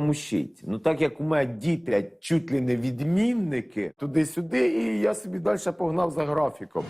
там учить. Ну так як у мене діти чуть ли не відмінники, туди-сюди, і я собі далі погнав за графіком.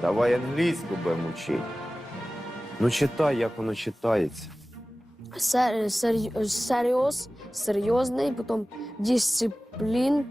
Давай англійську будемо вчити. Ну читай, як воно читається. Сер, серй- серйоз, серйозний, потім дисциплін,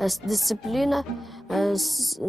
е, дисципліна, е, с-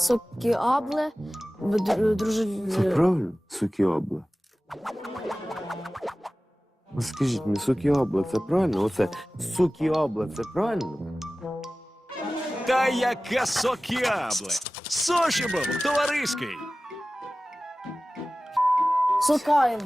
сокіабле, б- друже... Це правильно? Сукіабла. Ну скажіть мені, сукіабла, це правильно? Оце сукіабла, це правильно? Та яка сокіабле! Соші був, товариський! Сокаєм.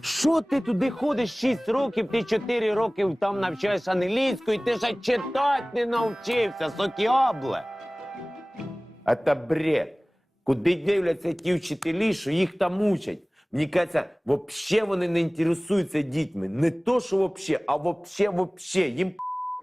Що ти туди ходиш 6 років, ти 4 роки там навчаєш англійську, і ти ще читати не навчився, сокіабле. Це бред. Куди дивляться ті вчителі, що їх там учать? Мені кажеться, взагалі вони не інтересуються дітьми. Не то, що взагалі, а взагалі, взагалі. Їм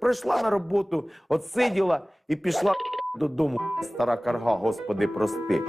прийшла на роботу, отсиділа і пішла додому. Стара карга, господи, прости.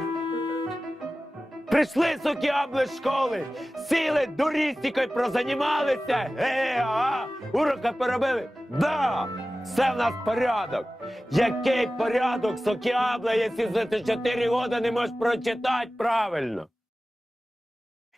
Прийшли сокіабли з школи, сіли дурістикою прозанімалися, ге, ага, уроки поробили. Да, все в нас порядок. Який порядок, сокіабла, якщо за ти 4 роки не можеш прочитати правильно?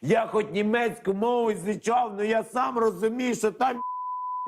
Я хоч німецьку мову звичав, але я сам розумію, що там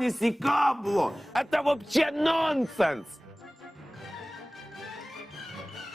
не сікабло. Це взагалі нонсенс.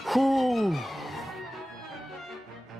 Фу.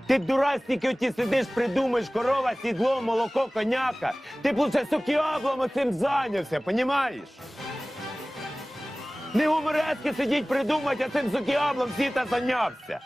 Ти дурастики оті сидиш, придумаєш корова, сідло, молоко, коняка. Ти б лучше сокіаблом оцим зайнявся, понімаєш? Не гуморески сидіть придумати, а цим сокіаблом всі зайнявся.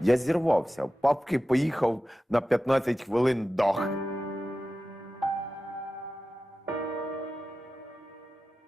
Я зірвався. В папки поїхав на 15 хвилин дах.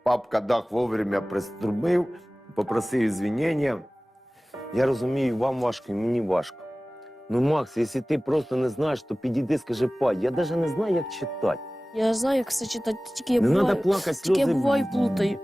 Папка дах вовремя приструмив, попросив звінення. Я розумію, вам важко і мені важко. Ну, Макс, якщо ти просто не знаєш, то підійди, скажи па. Я навіть не знаю, як читати. Я знаю, як це читати, тільки я Не треба буваю, плакати, тільки я буваю плутаю.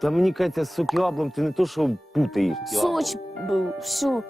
Та мені кажеться, з сокіаблом ти не то, що путаєш. Соч був, всю.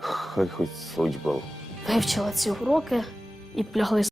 Хай хоч соч був. Вивчила ці уроки і плягли